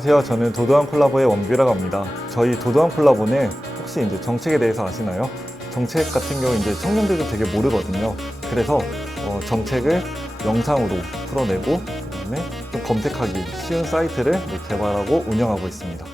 안녕하세요. 저는 도도한 콜라보의 원규라고 합니다. 저희 도도한 콜라보는 혹시 이제 정책에 대해서 아시나요? 정책 같은 경우 이제 청년들도 되게 모르거든요. 그래서 어, 정책을 영상으로 풀어내고 그다음에 좀 검색하기 쉬운 사이트를 네, 개발하고 운영하고 있습니다.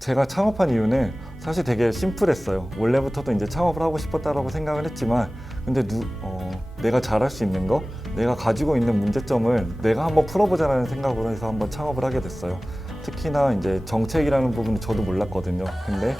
제가 창업한 이유는 사실 되게 심플했어요. 원래부터도 이제 창업을 하고 싶었다라고 생각을 했지만, 근데 누, 어, 내가 잘할 수 있는 거, 내가 가지고 있는 문제점을 내가 한번 풀어보자라는 생각으로 해서 한번 창업을 하게 됐어요. 특히나 이제 정책이라는 부분은 저도 몰랐거든요. 근데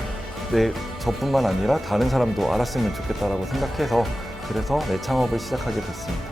내 저뿐만 아니라 다른 사람도 알았으면 좋겠다라고 생각해서 그래서 내 창업을 시작하게 됐습니다.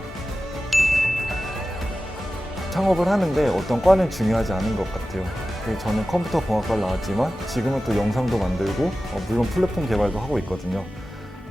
창업을 하는데 어떤 과는 중요하지 않은 것 같아요. 그 저는 컴퓨터 공학과를 나왔지만 지금은 또 영상도 만들고 어, 물론 플랫폼 개발도 하고 있거든요.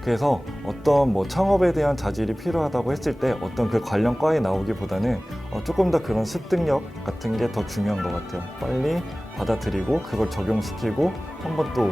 그래서 어떤 뭐 창업에 대한 자질이 필요하다고 했을 때 어떤 그 관련 과에 나오기보다는 어, 조금 더 그런 습득력 같은 게 더 중요한 것 같아요. 빨리 받아들이고 그걸 적용시키고 한번 또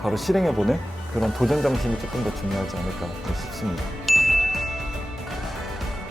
바로 실행해보는 그런 도전 정신이 조금 더 중요하지 않을까 싶습니다.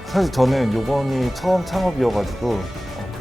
사실 저는 요번이 처음 창업이어가지고 어,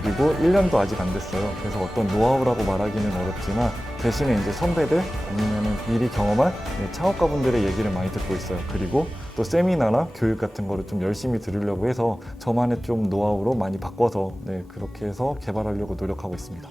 그리고 1년도 아직 안 됐어요. 그래서 어떤 노하우라고 말하기는 어렵지만 대신에 이제 선배들 아니면 미리 경험한 네, 창업가분들의 얘기를 많이 듣고 있어요. 그리고 또 세미나나 교육 같은 거를 좀 열심히 들으려고 해서 저만의 좀 노하우로 많이 바꿔서 네, 그렇게 해서 개발하려고 노력하고 있습니다.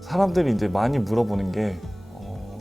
사람들이 이제 많이 물어보는 게 어,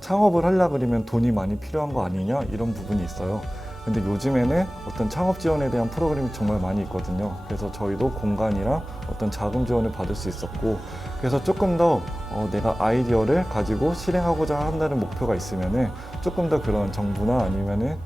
창업을 하려 그러면 돈이 많이 필요한 거 아니냐 이런 부분이 있어요. 근데 요즘에는 어떤 창업 지원에 대한 프로그램이 정말 많이 있거든요. 그래서 저희도 공간이랑 어떤 자금 지원을 받을 수 있었고, 그래서 조금 더 어, 내가 아이디어를 가지고 실행하고자 한다는 목표가 있으면은 조금 더 그런 정부나 아니면은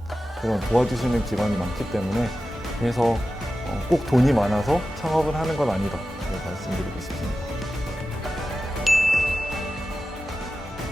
그런 도와주시는 기관이 많기 때문에 그래서 어, 꼭 돈이 많아서 창업을 하는 건 아니다. 네, 말씀드리고 싶습니다.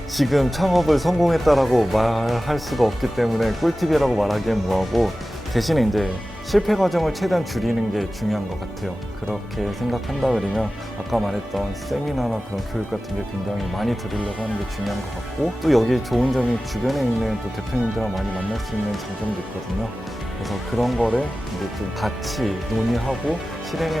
지금 창업을 성공했다라고 말할 수가 없기 때문에 꿀팁이라고 말하기엔 뭐하고 대신에 이제 실패 과정을 최대한 줄이는 게 중요한 것 같아요. 그렇게 생각한다 그러면 아까 말했던 세미나나 그런 교육 같은 게 굉장히 많이 들으려고 하는 게 중요한 것 같고 또 여기 좋은 점이 주변에 있는 또 대표님들과 많이 만날 수 있는 장점도 있거든요. 그래서 그런 거를 이제 좀 같이 논의하고 실행해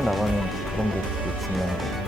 나가는 그런 게 되게 중요한 것 같습니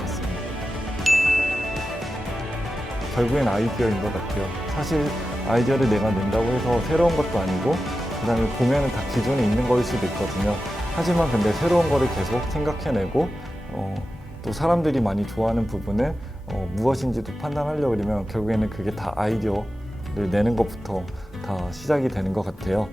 결국엔 아이디어인 것 같아요. 사실 아이디어를 내가 낸다고 해서 새로운 것도 아니고 그 다음에 보면은 다 기존에 있는 거일 수도 있거든요. 하지만 근데 새로운 거를 계속 생각해내고 어, 또 사람들이 많이 좋아하는 부분을 어, 무엇인지도 판단하려고 그러면 결국에는 그게 다 아이디어를 내는 것부터 다 시작이 되는 것 같아요.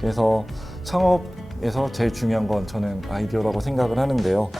그래서 창업에서 제일 중요한 건 저는 아이디어라고 생각을 하는데요.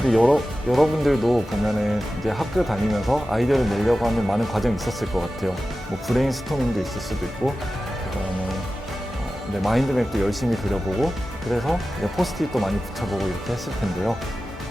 근데 여러, 여러분들도 보면은 이제 학교 다니면서 아이디어를 내려고 하는 많은 과정이 있었을 것 같아요. 뭐 브레인스토밍도 있을 수도 있고, 그 다음에 어, 네, 마인드맵도 열심히 그려보고, 그래서 이제 포스트잇도 많이 붙여보고 이렇게 했을 텐데요.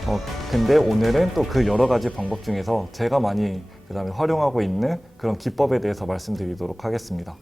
어, 근데 오늘은 또 그 여러 가지 방법 중에서 제가 많이 그 다음에 활용하고 있는 그런 기법에 대해서 말씀드리도록 하겠습니다.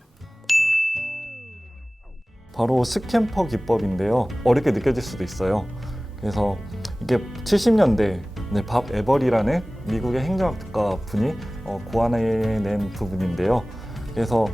바로 스캠퍼 기법인데요. 어렵게 느껴질 수도 있어요. 그래서 이게 70년대 네, 밥 에버리라는 미국의 행정학과 분이 어, 고안해낸 부분인데요. 그래서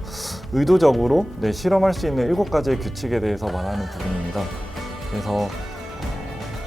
의도적으로 네, 실험할 수 있는 일곱 가지의 규칙에 대해서 말하는 부분입니다. 그래서 어,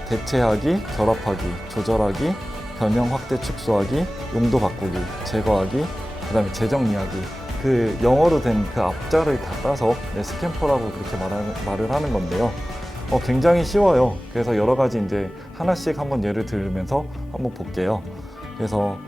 대체하기, 결합하기, 조절하기, 변형 확대 축소하기, 용도 바꾸기, 제거하기, 그다음에 재정리하기. 그 영어로 된 그 앞자를 다 따서 네, 스캠퍼라고 그렇게 말하는, 말을 하는 건데요. 어, 굉장히 쉬워요. 그래서 여러 가지 이제 하나씩 한번 예를 들면서 한번 볼게요. 그래서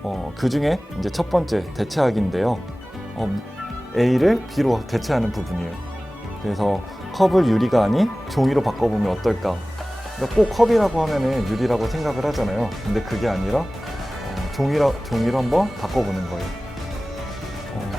어, 그 중에 이제 첫 번째 대체하기인데요. 어, A를 B로 대체하는 부분이에요. 그래서 컵을 유리가 아닌 종이로 바꿔보면 어떨까? 그러니까 꼭 컵이라고 하면은 유리라고 생각을 하잖아요. 근데 그게 아니라 어, 종이라, 종이로 한번 바꿔보는 거예요. 어,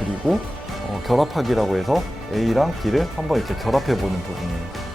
그리고 어, 결합하기라고 해서 A랑 B를 한번 이렇게 결합해 보는 부분이에요.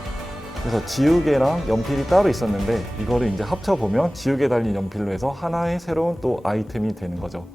그래서 지우개랑 연필이 따로 있었는데 이거를 이제 합쳐 보면 지우개 달린 연필로 해서 하나의 새로운 또 아이템이 되는 거죠.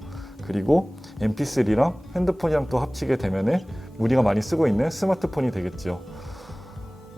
그리고 MP3랑 핸드폰이랑 또 합치게 되면은 우리가 많이 쓰고 있는 스마트폰이 되겠죠.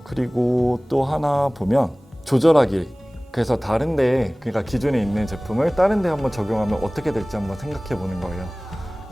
그리고 또 하나 보면 조절하기. 그래서 다른데 그러니까 기존에 있는 제품을 다른데 한번 적용하면 어떻게 될지 한번 생각해 보는 거예요.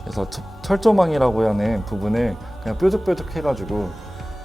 그래서 철- 철조망이라고 하는 부분을 그냥 뾰족뾰족 해가지고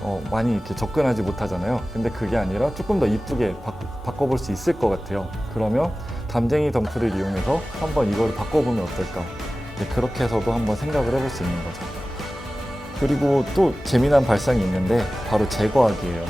어, 많이 이렇게 접근하지 못하잖아요. 근데 그게 아니라 조금 더 이쁘게 바, 꿔볼 수 있을 것 같아요. 그러면 담쟁이 덤프를 이용해서 한번 이걸 바꿔보면 어떨까? 네, 그렇게 해서도 한번 생각을 해볼 수 있는 거죠. 그리고 또 재미난 발상이 있는데 바로 제거하기예요.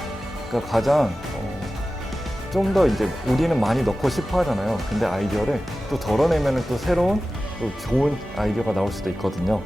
그러니까 가장 좀더 이제 우리는 많이 넣고 싶어 하잖아요. 근데 아이디어를 또 덜어내면 또 새로운 또 좋은 아이디어가 나올 수도 있거든요.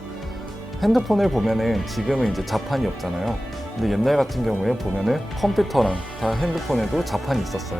핸드폰을 보면은 지금은 이제 자판이 없잖아요. 근데 옛날 같은 경우에 보면은 컴퓨터랑 다 핸드폰에도 자판이 있었어요.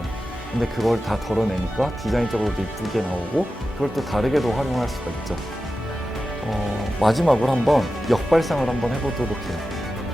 근데 그걸 다 덜어내니까 디자인적으로도 이쁘게 나오고 그걸 또 다르게도 활용할 수가 있죠. 어, 마지막으로 한번 역발상을 한번 해보도록 해요.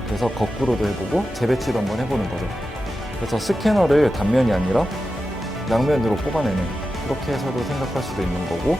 그래서 거꾸로도 해보고 재배치도 한번 해보는 거죠. 그래서 스캐너를 단면이 아니라 양면으로 뽑아내는 그렇게 해서도 생각할 수도 있는 거고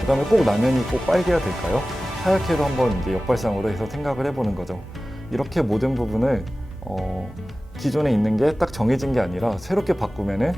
그 다음에 꼭 라면이 꼭 빨개야 될까요? 하얗게도 한번 이제 역발상으로 해서 생각을 해보는 거죠. 이렇게 모든 부분을 어, 기존에 있는 게 딱 정해진 게 아니라 새롭게 바꾸면은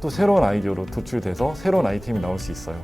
또 새로운 아이디어로 도출돼서 새로운 아이템이 나올 수 있어요.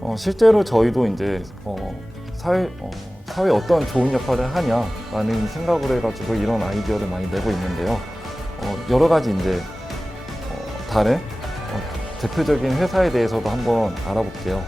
어, 실제로 저희도 이제 어, 사회 어, 사회 어떤 좋은 역할을 하냐라는 생각을 해가지고 이런 아이디어를 많이 내고 있는데요. 어, 여러 가지 이제 어, 다른 어, 대표적인 회사에 대해서도 한번 알아볼게요.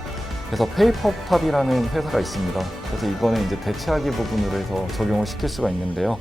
그래서 페이퍼팝이라는 회사가 있습니다. 그래서 이거는 이제 대체하기 부분으로 해서 적용을 시킬 수가 있는데요.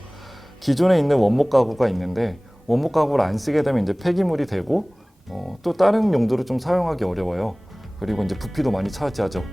기존에 있는 원목 가구가 있는데 원목 가구를 안 쓰게 되면 이제 폐기물이 되고 어, 또 다른 용도로 좀 사용하기 어려워요. 그리고 이제 부피도 많이 차지하죠.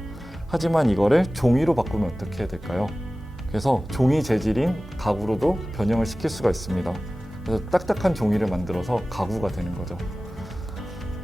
하지만 이거를 종이로 바꾸면 어떻게 해야 될까요? 그래서 종이 재질인 가구로도 변형을 시킬 수가 있습니다. 그래서 딱딱한 종이를 만들어서 가구가 되는 거죠.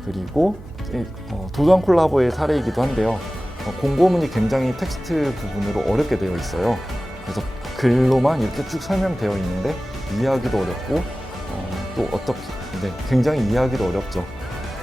그리고 이, 어, 도전 콜라보의 사례이기도 한데요. 어, 공고문이 굉장히 텍스트 부분으로 어렵게 되어 있어요. 그래서 글로만 이렇게 쭉 설명되어 있는데 이해하기도 어렵고 어, 또 어떻게 네, 굉장히 이해하기도 어렵죠.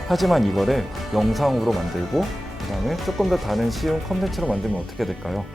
하지만 이거를 영상으로 만들고 그다음에 조금 더 다른 쉬운 컨텐츠로 만들면 어떻게 될까요?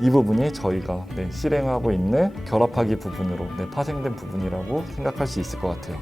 이 부분이 저희가 네, 실행하고 있는 결합하기 부분으로 네, 파생된 부분이라고 생각할 수 있을 것 같아요.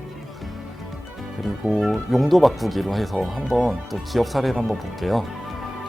그리고 용도 바꾸기로 해서 한번 또 기업 사례를 한번 볼게요.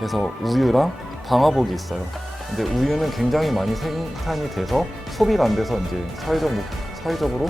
그래서 우유랑 방화복이 있어요. 근데 우유는 굉장히 많이 생산이 돼서 소비가 안 돼서 이제 사회적 사회적으로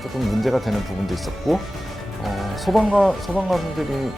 조금 문제가 되는 부분도 있었고 어, 소방관 소방관들이 네,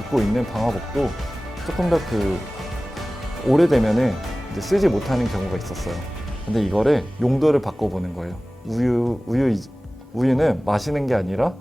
입고 있는 방화복도 조금 더 그 오래되면은 이제 쓰지 못하는 경우가 있었어요. 근데 이거를 용도를 바꿔보는 거예요. 우유 우유 이- 우유는 마시는 게 아니라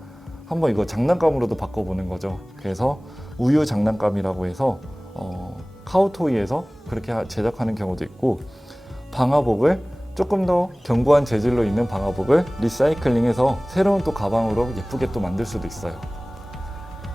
한번 이거 장난감으로도 바꿔보는 거죠. 그래서 우유 장난감이라고 해서 어, 카우토이에서 그렇게 하- 제작하는 경우도 있고 방화복을 조금 더 견고한 재질로 있는 방화복을 리사이클링해서 새로운 또 가방으로 예쁘게 또 만들 수도 있어요.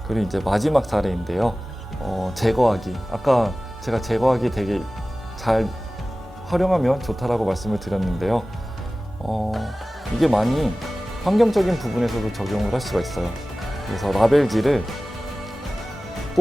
그리고 이제 마지막 사례인데요. 어, 제거하기. 아까 제가 제거하기 되게 잘 활용하면 좋다라고 말씀을 드렸는데요. 어, 이게 많이 환경적인 부분에서도 적용을 할 수가 있어요. 그래서 라벨지를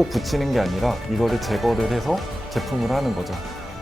꼭 붙이는 게 아니라 이거를 제거를 해서 제품을 하는 거죠.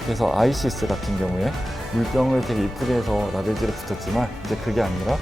그래서 아이시스 같은 경우에 물병을 되게 이쁘게 해서 라벨지를 붙였지만 이제 그게 아니라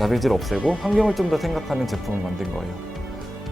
라벨지를 없애고 환경을 좀 더 생각하는 제품을 만든 거예요.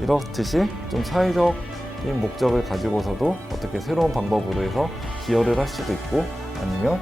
이렇듯이 좀 사회적인 목적을 가지고서도 어떻게 새로운 방법으로 해서 기여를 할 수도 있고 아니면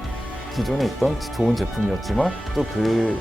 기존에 있던 좋은 제품이었지만 또 그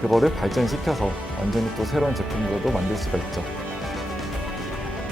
그거를 발전시켜서 완전히 또 새로운 제품으로도 만들 수가 있죠.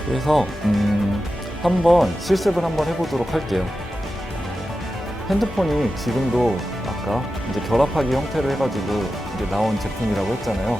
그래서 음, 한번 실습을 한번 해보도록 할게요. 어, 핸드폰이 지금도 아까 이제 결합하기 형태로 해가지고 이제 나온 제품이라고 했잖아요.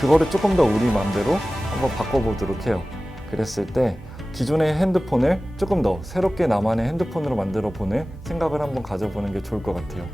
그거를 조금 더 우리 마음대로 한번 바꿔보도록 해요. 그랬을 때 기존의 핸드폰을 조금 더 새롭게 나만의 핸드폰으로 만들어 보는 생각을 한번 가져보는 게 좋을 것 같아요.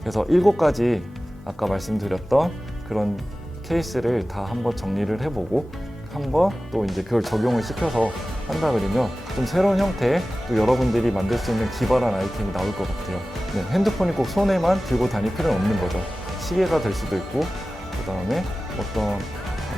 그래서 일곱 가지 아까 말씀드렸던 그런 케이스를 다 한번 정리를 해보고 한번 또 이제 그걸 적용을 시켜서 한다 그러면 좀 새로운 형태의 또 여러분들이 만들 수 있는 기발한 아이템이 나올 것 같아요. 네, 핸드폰이 꼭 손에만 들고 다닐 필요는 없는 거죠. 시계가 될 수도 있고 그 다음에 어떤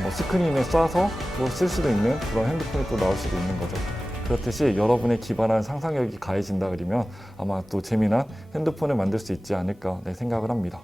뭐 스크린에 쏴서 뭐쓸 수도 있는 그런 핸드폰이 또 나올 수도 있는 거죠. 그렇듯이 여러분의 기발한 상상력이 가해진다 그러면 아마 또 재미난 핸드폰을 만들 수 있지 않을까 네, 생각을 합니다.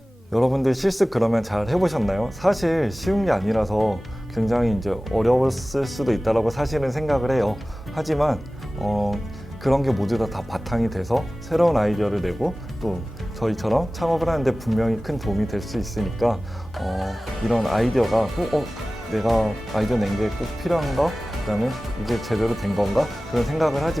여러분들 실습 그러면 잘 해보셨나요? 사실 쉬운 게 아니라서 굉장히 이제 어려웠을 수도 있다라고 사실은 생각을 해요. 하지만 어, 그런 게 모두 다, 다 바탕이 돼서 새로운 아이디어를 내고 또 저희처럼 창업을 하는데 분명히 큰 도움이 될 수 있으니까 어, 이런 아이디어가 꼭 어, 내가 아이디어 낸 게 꼭 필요한가? 그다음에 이게 제대로 된 건가? 그런 생각을 하지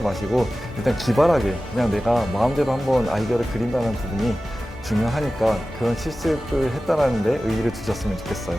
마시고 일단 기발하게 그냥 내가 마음대로 한번 아이디어를 그린다는 부분이 중요하니까 그런 실습을 했다라는 데 의의를 두셨으면 좋겠어요.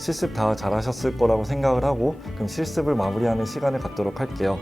실습 다 잘하셨을 거라고 생각을 하고 그럼 실습을 마무리하는 시간을 갖도록 할게요.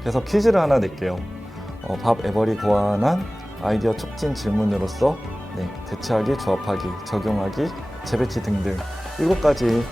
그래서 퀴즈를 하나 낼게요. 어, 밥 에버리 고안한 아이디어 촉진 질문으로서 네, 대체하기, 조합하기, 적용하기, 재배치 등등 일곱 가지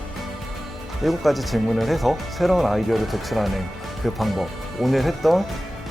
일곱 가지 질문을 해서 새로운 아이디어를 도출하는 그 방법. 오늘 했던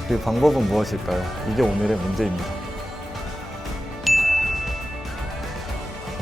그 방법은 무엇일까요? 이게 오늘의 문제입니다.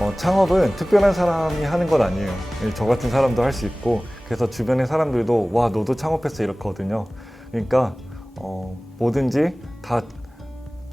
어, 창업은 특별한 사람이 하는 건 아니에요. 예, 저 같은 사람도 할 수 있고, 그래서 주변의 사람들도 와 너도 창업했어 이렇거든요. 그러니까 어, 뭐든지 다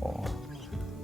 어,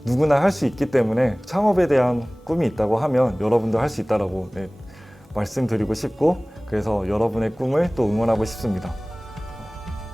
누구나 할 수 있기 때문에 창업에 대한 꿈이 있다고 하면 여러분도 할 수 있다라고 네, 말씀드리고 싶고, 그래서 여러분의 꿈을 또 응원하고 싶습니다.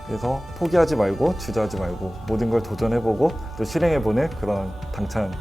그래서 포기하지 말고 주저하지 말고 모든 걸 도전해보고 또 실행해보는 그런 당찬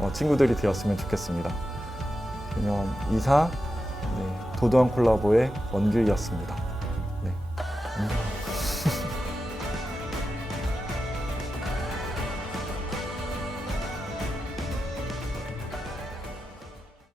어, 친구들이 되었으면 좋겠습니다. 그러면 이사 네, 도도한 콜라보의 원규이었습니다.